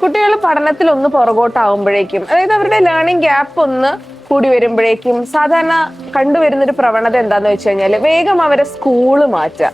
കുട്ടികൾ പഠനത്തിൽ ഒന്ന് പുറകോട്ടാവുമ്പോഴേക്കും അതായത് അവരുടെ ലേണിംഗ് ഗ്യാപ്പ് ഒന്ന് കൂടി വരുമ്പോഴേക്കും സാധാരണ കണ്ടുവരുന്ന ഒരു പ്രവണത എന്താന്ന് വെച്ച് കഴിഞ്ഞാൽ വേഗം അവരെ സ്കൂൾ മാറ്റുക.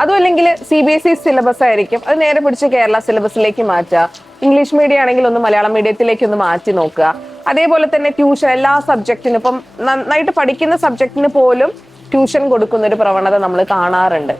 അതും അല്ലെങ്കിൽ C B S E syllabus ആയിരിക്കും അത് നേരെ പിടിച്ച് കേരള സിലബസിലേക്ക് മാറ്റുക. ഇംഗ്ലീഷ് മീഡിയം ആണെങ്കിൽ ഒന്ന് മലയാളം മീഡിയത്തിലേക്ക് ഒന്ന് മാറ്റി നോക്കുക. അതേപോലെ തന്നെ ട്യൂഷൻ എല്ലാ സബ്ജക്റ്റിനും ഇപ്പം നന്നായിട്ട് പഠിക്കുന്ന സബ്ജക്റ്റിന് പോലും ട്യൂഷൻ കൊടുക്കുന്ന ഒരു പ്രവണത നമ്മൾ കാണാറുണ്ട്.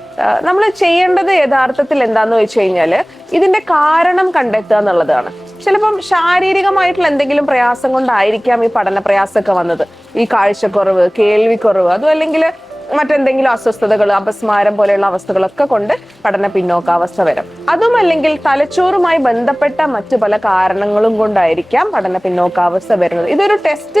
നമ്മൾ ചെയ്യേണ്ടത് യഥാർത്ഥത്തിൽ എന്താന്ന് വെച്ച് കഴിഞ്ഞാൽ ഇതിന്റെ കാരണം കണ്ടെത്തുക എന്നുള്ളതാണ്. ചിലപ്പം ശാരീരികമായിട്ടുള്ള എന്തെങ്കിലും പ്രയാസം കൊണ്ടായിരിക്കാം ഈ പഠന പ്രയാസമൊക്കെ വന്നത്. ഈ കാഴ്ചക്കുറവ് കേൾവിക്കുറവ് അതും അല്ലെങ്കിൽ മറ്റെന്തെങ്കിലും അസ്വസ്ഥതകൾ അപസ്മാരം പോലെയുള്ള അവസ്ഥകളൊക്കെ കൊണ്ട് പഠന പിന്നോക്കാവസ്ഥ വരും. അതും അല്ലെങ്കിൽ തലച്ചോറുമായി ബന്ധപ്പെട്ട മറ്റു പല കാരണങ്ങളും കൊണ്ടായിരിക്കാം പഠന പിന്നോക്കാവസ്ഥ വരുന്നത്. ഇതൊരു ടെസ്റ്റ്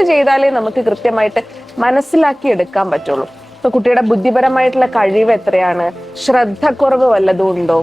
ചെയ്താലേ നമുക്ക് കൃത്യമായിട്ട് മനസ്സിലാക്കി എടുക്കാൻ പറ്റുള്ളൂ. ഇപ്പൊ കുട്ടിയുടെ ബുദ്ധിപരമായിട്ടുള്ള കഴിവ് എത്രയാണ്? ശ്രദ്ധക്കുറവ് വല്ലതും ഉണ്ടോ?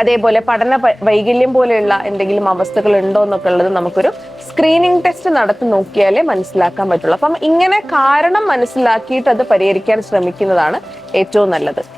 അതേപോലെ പഠന വൈകല്യം പോലെയുള്ള എന്തെങ്കിലും അവസ്ഥകൾ ഉണ്ടോ എന്നൊക്കെ ഉള്ളത് നമുക്കൊരു സ്ക്രീനിങ് ടെസ്റ്റ് നടത്തി നോക്കിയാലേ മനസ്സിലാക്കാൻ പറ്റുള്ളൂ. അപ്പം ഇങ്ങനെ കാരണം മനസ്സിലാക്കിയിട്ട് അത് പരിഹരിക്കാൻ ശ്രമിക്കുന്നതാണ് ഏറ്റവും നല്ലത്.